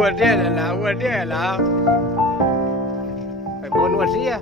buen día, Lela, buen día, Lela. Buenos días.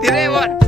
Tiene buen.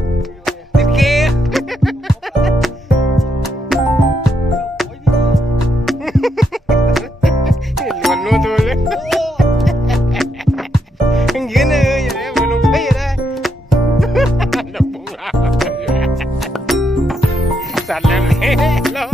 Salam, hello.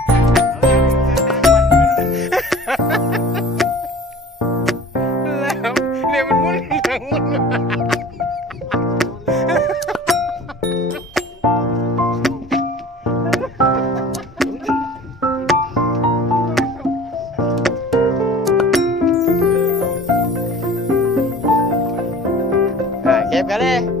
Cái